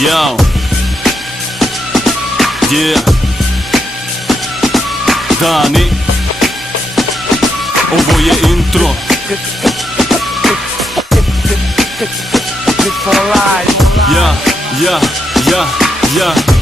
Jao Yeah. Dani. Ovo je intro. Ja, ja, ja, ja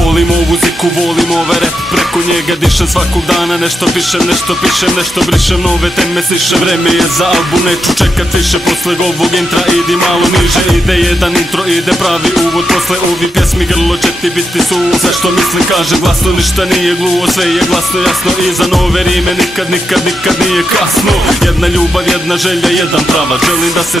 Volim ovu ziku, volim ovaj rap Preko njega dišem svakog dana Nešto pišem, nešto pišem, nešto brišem. Nove teme sišem, vreme je za album Neću čekat više. Posle ovog intra Idi malo niže, ide jedan intro Ide pravi uvod, posle ovi pjesmi Grlo će ti biti suvo. Sve što mislim kaže glasno, ništa nije gluvo. Sve je glasno, jasno i za nove rime. Nikad, nikad, nikad nije kasno. Jedna ljubav, jedna želja, jedan prava. Želim da se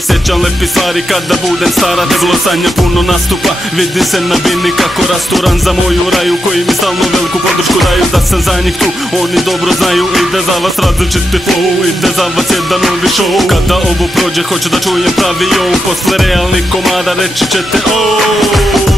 sjećam lepi stvari. Kada budem stara Deblo sanja puno nastupa. Vidi se na bini kako rasturan za moju raju Koji mi stalno veliku podršku daju. Da sam za njih tu, oni dobro znaju. Ide za vas različiti flow Ide za vas jedan novi show. Kada ovo prođe hoću da čujem pravi yo. Posle realnih komada reći ćete oh